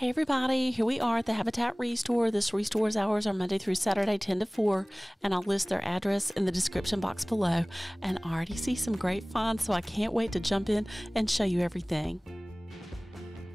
Hey everybody, here we are at the Habitat Restore. This Restore's hours are Monday through Saturday 10 to 4, and I'll list their address in the description box below. And I already see some great finds, so I can't wait to jump in and show you everything.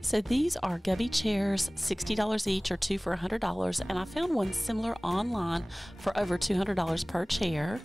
So these are Gubby chairs, $60 each or two for $100, and I found one similar online for over $200 per chair.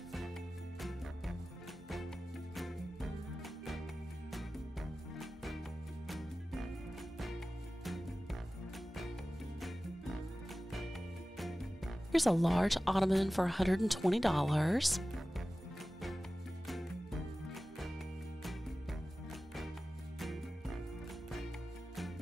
Here's a large ottoman for $120.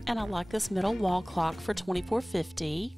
And I like this middle wall clock for $24.50.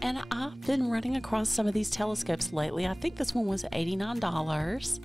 And I've been running across some of these telescopes lately. I think this one was $89.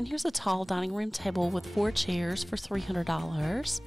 And here's a tall dining room table with four chairs for $300.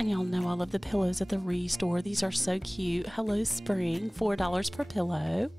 And y'all know I love the pillows at the Restore. These are so cute. Hello Spring, $4 per pillow.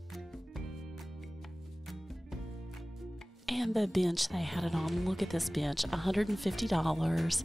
And the bench they had it on. Look at this bench, $150.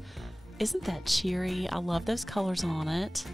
Isn't that cheery? I love those colors on it.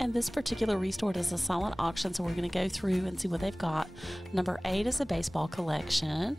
And this particular restore is a silent auction, so we're going to go through and see what they've got. Number eight is a baseball collection.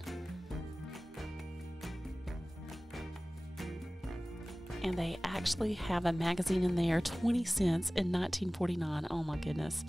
And they actually have a magazine in there, 20 cents in 1949. Oh my goodness.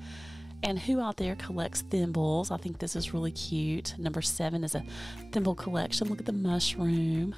And who out there collects thimbles? I think this is really cute. Number seven is a thimble collection. Look at the mushroom.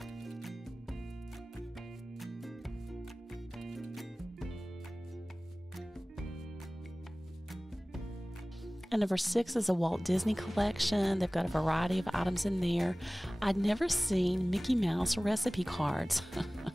And number six is a Walt Disney collection. They've got a variety of items in there. I'd never seen Mickey Mouse recipe cards.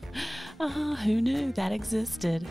uh, who knew that existed?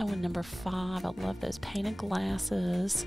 Oh, and number five, I love those painted glasses.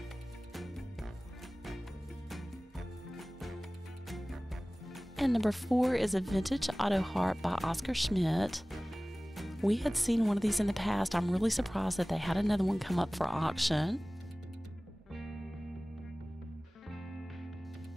And number four is a vintage auto harp by Oscar Schmidt. We had seen one of these in the past. I'm really surprised that they had another one come up for auction.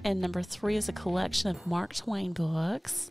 And number three is a collection of Mark Twain books.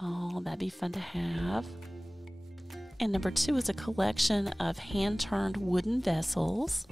Oh, that'd be fun to have. And number two is a collection of hand turned wooden vessels.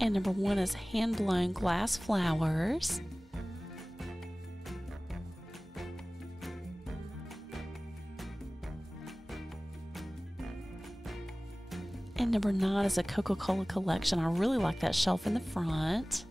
And number one is hand blown glass flowers. Number nine is a Coca Cola collection. I really like that shelf in the front.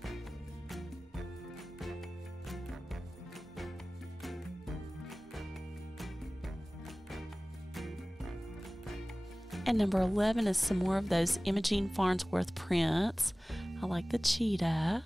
And number 11 is some more of those Imogene Farnsworth prints. I like the cheetah.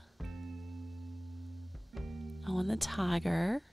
Oh, and the tiger.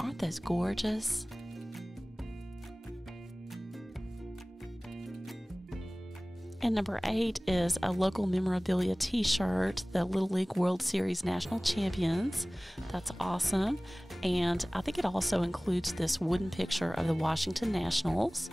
Aren't those gorgeous? And number eight is a local memorabilia t shirt, the Little League World Series National Champions. That's awesome. And I think it also includes this wooden picture of the Washington Nationals.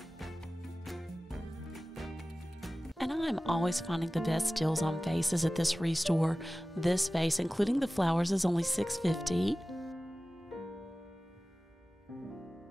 And I'm always finding the best deals on vases at this restore. This vase, including the flowers, is only $6.50.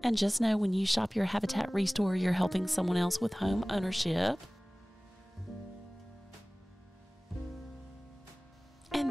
And just know when you shop your Habitat Restore, you're helping someone else with home ownership.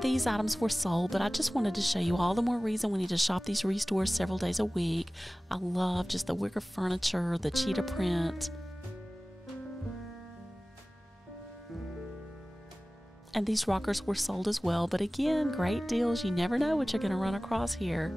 These items were sold, but I just wanted to show you all the more reason we need to shop these restores several days a week. I love just the wicker furniture, the cheetah print. And these rockers were sold as well, but again, great deals. You never know what you're going to run across here.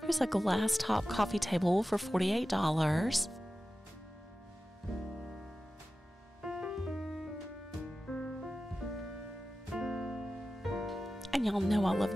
Here's a glass top coffee table for $48.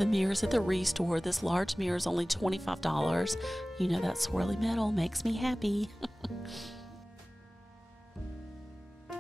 The mirrors at the Restore. This large mirror is only $25. You know that swirly metal makes me happy.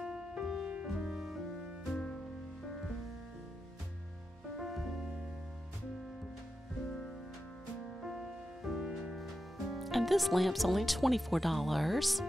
and this lamp's only $24.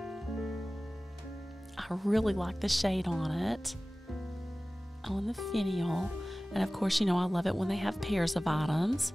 I really like the shade on it. And the finial. And of course, you know I love it when they have pairs of items.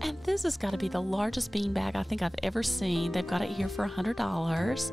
And this has got to be the largest bean bag I think I've ever seen. They've got it here for $100.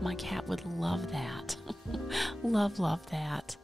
My cat would love that. love, love that.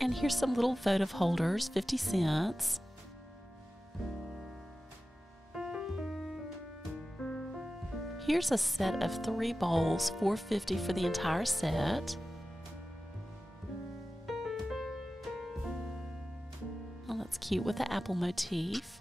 And here's some little votive holders, 50 cents. Here's a set of three bowls, 450 for the entire set. Oh, that's cute with the apple motif.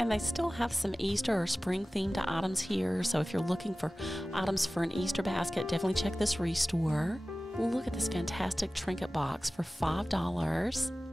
And they still have some Easter or spring themed items here. So if you're looking for items for an Easter basket, definitely check this restore. Look at this fantastic trinket box for $5.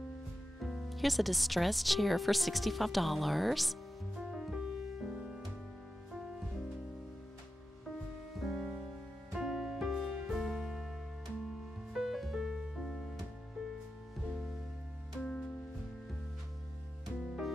Here's a distressed chair for $65.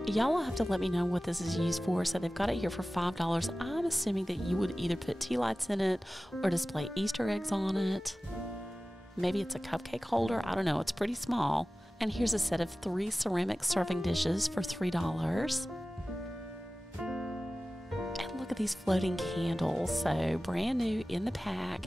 Y'all will have to let me know what this is used for. So they've got it here for $5. I'm assuming that you would either put tea lights in it or display Easter eggs on it. Maybe it's a cupcake holder. I don't know. It's pretty small. And here's a set of three ceramic serving dishes for $3. And look at these floating candles. So brand new in the pack,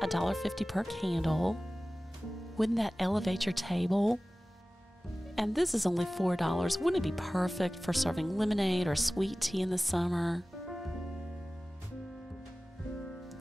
$1.50 per candle. Wouldn't that elevate your table? And this is only $4. Wouldn't it be perfect for serving lemonade or sweet tea in the summer?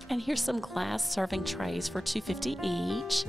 And here's some glass serving trays for $2.50 each.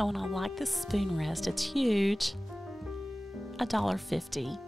Oh, and I like this spoon rest. It's huge. $1.50.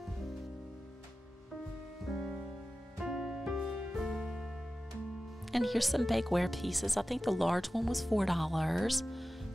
And here's some bakeware pieces. I think the large one was $4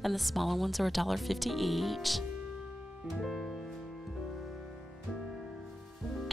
and the smaller ones are $1.50 each.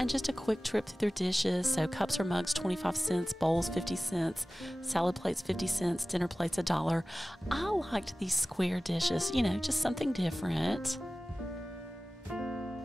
And just a quick trip through their dishes. So cups or mugs 25 cents, bowls 50 cents, salad plates 50 cents, dinner plates a dollar. I liked these square dishes, you know, just something different.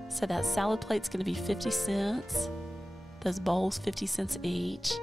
So that salad plate's going to be 50 cents. Those bowls 50 cents each.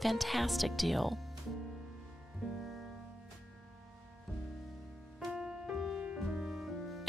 Fantastic deal.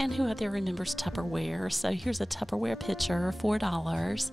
And who out there remembers Tupperware? So here's a Tupperware pitcher, $4.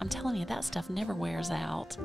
I'm telling you, that stuff never wears out.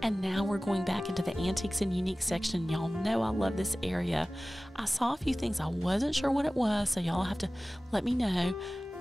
And now we're going back into the antiques and unique section. Y'all know I love this area. I saw a few things I wasn't sure what it was, so y'all have to let me know.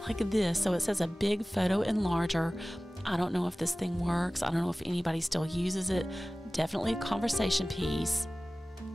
Like this. So it says a big photo enlarger. I don't know if this thing works. I don't know if anybody still uses it. Definitely a conversation piece.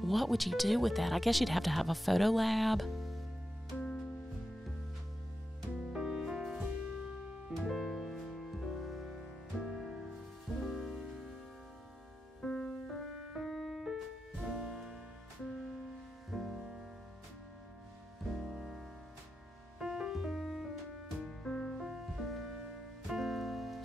What would you do with that? I guess you'd have to have a photo lab.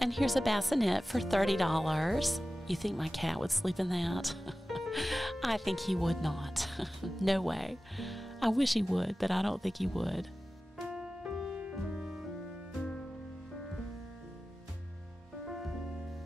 And here's a bassinet for $30. You think my cat would sleep in that? I think he would not. no way. I wish he would, but I don't think he would.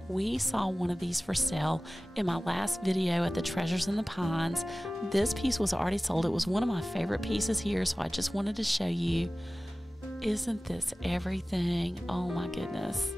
We saw one of these for sale in my last video at the Treasures in the Pines. This piece was already sold. It was one of my favorite pieces here, so I just wanted to show you. Isn't this everything? Oh my goodness.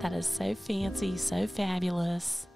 That is so fancy, so fabulous.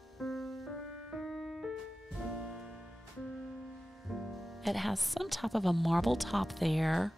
It has some type of a marble top there.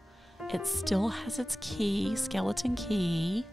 It still has its key, skeleton key.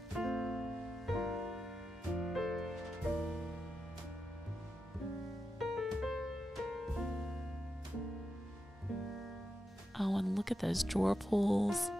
Oh, and look at those drawer pulls.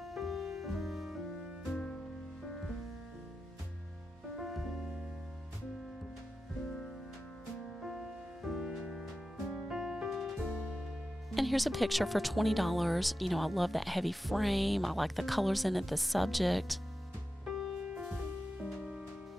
And here's a picture for $20. You know, I love that heavy frame. I like the colors in it, the subject.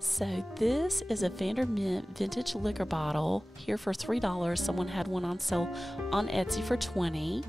So this is a Vandermint vintage liquor bottle here for $3. Someone had one on sale on Etsy for 20.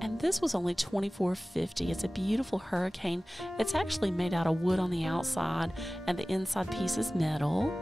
And this was only $24.50. It's a beautiful hurricane. It's actually made out of wood on the outside, and the inside piece is metal.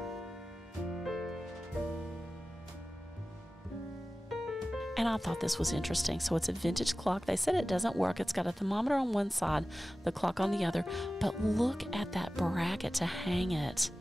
And I thought this was interesting. So it's a vintage clock. They said it doesn't work. It's got a thermometer on one side, the clock on the other. But look at that bracket to hang it.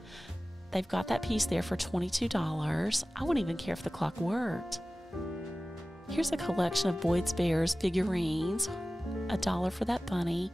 They've got that piece there for $22. I wouldn't even care if the clock worked. Here's a collection of Boyd's Bears figurines. A dollar for that bunny.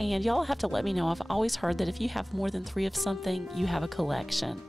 And y'all have to let me know. I've always heard that if you have more than three of something, you have a collection.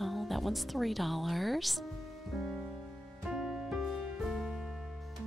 Oh, that one's $3.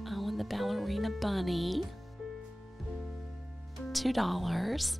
Oh, and the ballerina bunny. $2.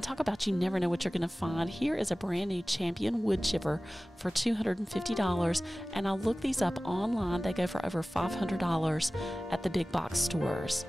And talk about you never know what you're going to find. Here is a brand new Champion wood chipper for $250. And I'll look these up online. They go for over $500 at the big box stores.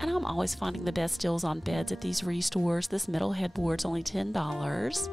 And I'm always finding the best deals on beds at these restores. This metal headboard's only $10.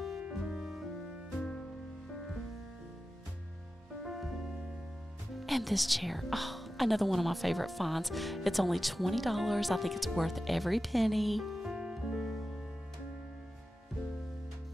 And this chair, oh, another one of my favorite finds. It's only $20. I think it's worth every penny.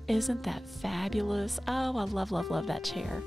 Isn't that fabulous? Oh, I love, love, love that chair.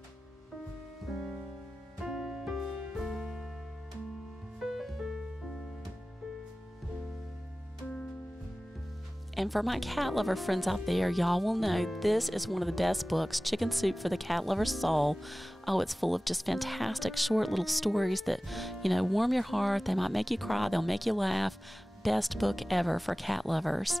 And for my cat lover friends out there, y'all will know this is one of the best books, Chicken Soup for the Cat Lover's Soul. Oh, it's full of just fantastic short little stories that, you know, warm your heart. They might make you cry, they'll make you laugh. Best book ever for cat lovers.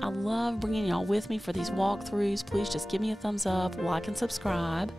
I love bringing y'all with me for these walkthroughs. Please just give me a thumbs up, like, and subscribe.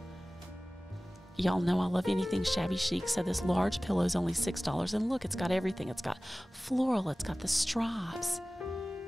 Y'all know I love anything shabby chic, so this large pillow is only $6. And look, it's got everything. It's got floral, it's got the stripes,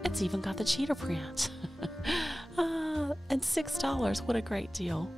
it's even got the cheetah print. uh, and $6. What a great deal.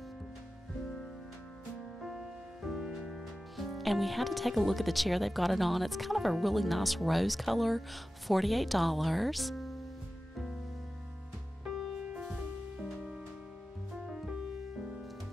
And we had to take a look at the chair they've got it on. It's kind of a really nice rose color, $48.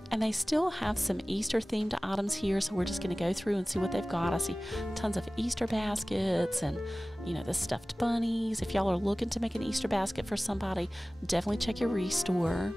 And they still have some Easter themed items here, so we're just going to go through and see what they've got. I see tons of Easter baskets and, you know, the stuffed bunnies. If y'all are looking to make an Easter basket for somebody, definitely check your restore.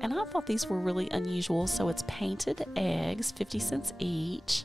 And I thought these were really unusual. So it's painted eggs, 50 cents each.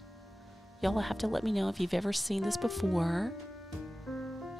Y'all have to let me know if you've ever seen this before.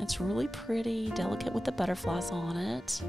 It's really pretty, delicate with the butterflies on it.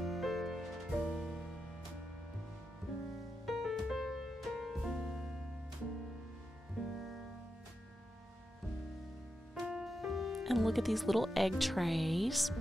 And look at these little egg trays.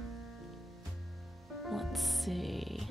Let's see.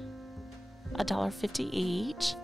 A dollar fifty each.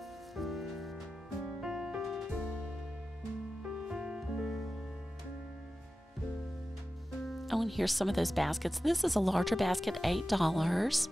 Here's some of those baskets. This is a larger basket, $8.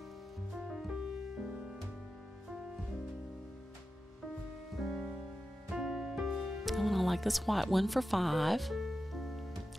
Oh, and I like this white one for 5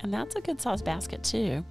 And that's a good size basket, too.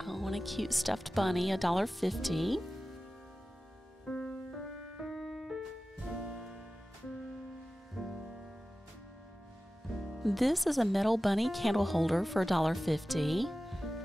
Oh, I want a cute stuffed bunny, $1.50. This is a metal bunny candle holder for $1.50.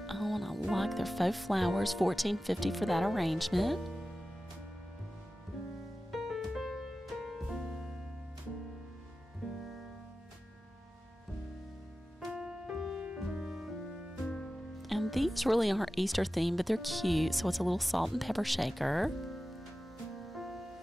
Oh, and I like their faux flowers, $14.50 for that arrangement. And these really aren't Easter themed, but they're cute, so it's a little salt and pepper shaker.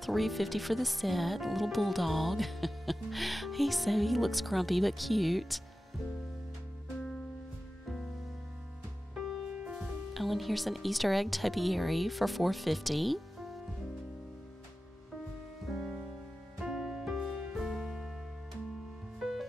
350 for the set, little bulldog. He's so he looks grumpy but cute. Oh, and here's an Easter egg topiary for 450.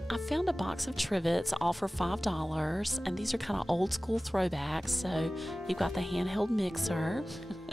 I found a box of trivets all for $5, and these are kind of old school throwbacks. So you've got the handheld mixer.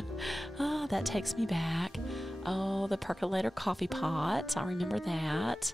ah, that takes me back. Oh, the percolator coffee pot. I remember that.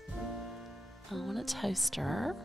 Oh, and a toaster.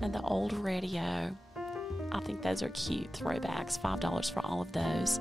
And the old radio. I think those are cute throwbacks. $5 for all of those.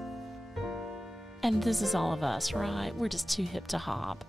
And this is all of us, right? We're just too hip to hop.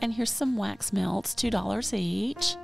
And here's some wax melts, $2 each.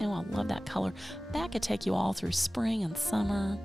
Oh, I love that color. That could take you all through spring and summer.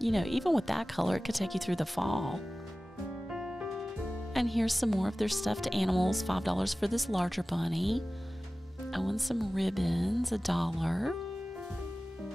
You know, even with that color, it could take you through the fall. And here's some more of their stuffed animals, $5 for this larger bunny. Oh, and some ribbons, a dollar.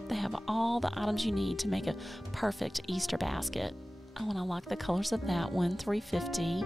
They have all the items you need to make a perfect Easter basket. Oh, and I like the colors of that one, 350.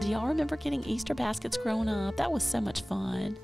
Do y'all remember getting Easter baskets growing up? That was so much fun.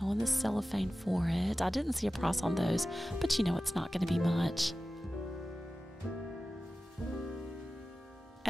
Oh, and the cellophane for it. I didn't see a price on those, but you know it's not going to be much.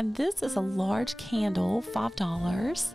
And this is a large candle, $5.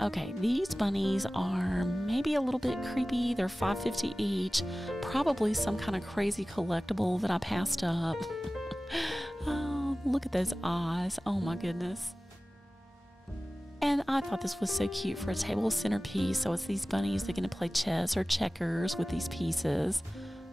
Okay, these bunnies are maybe a little bit creepy. They're 5.50 each. Probably some kind of crazy collectible that I passed up. oh, look at those eyes. Oh my goodness. And I thought this was so cute for a table centerpiece. So it's these bunnies that are going to play chess or checkers with these pieces.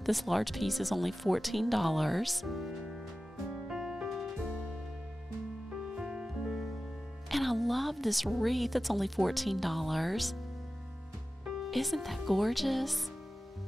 This large piece is only $14. And I love this wreath. It's only $14. Isn't that gorgeous?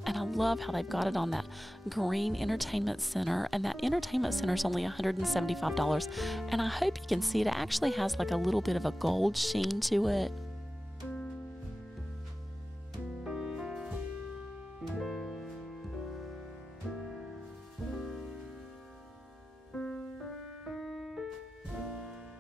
And I love how they've got it on that green entertainment center. And that entertainment center is only $175. And I hope you can see it. It actually has like a little bit of a gold sheen to it.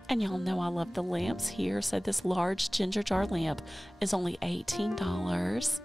And y'all know I love the lamps here. So this large ginger jar lamp is only $18.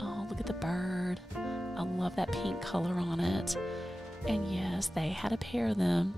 Oh, look at the bird. I love that pink color on it. And yes, they had a pair of them.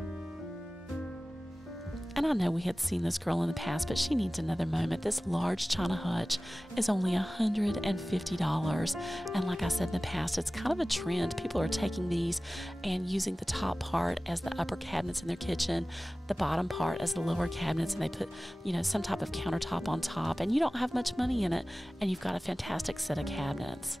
I know we had seen this girl in the past, but she needs another moment. This large china hutch is only $150. And like I said in the past, it's kind of a trend. People are taking these and using the top part as the upper cabinets in their kitchen, the bottom part as the lower cabinets, and they put, you know, some type of countertop on top. And you don't have much money in it, and you've got a fantastic set of cabinets.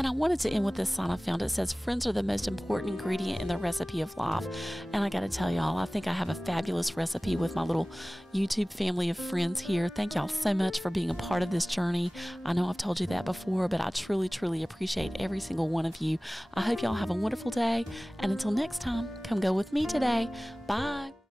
And I wanted to end with this sign I found. It says, Friends are the most important ingredient in the recipe of life. And I got to tell y'all, I think I have a fabulous recipe with my little YouTube family of friends here. Thank y'all so much for being a part of this journey. I know I've told you that before, but I truly, truly appreciate every single one of you. I hope y'all have a wonderful day. And until next time, come go with me today. Bye.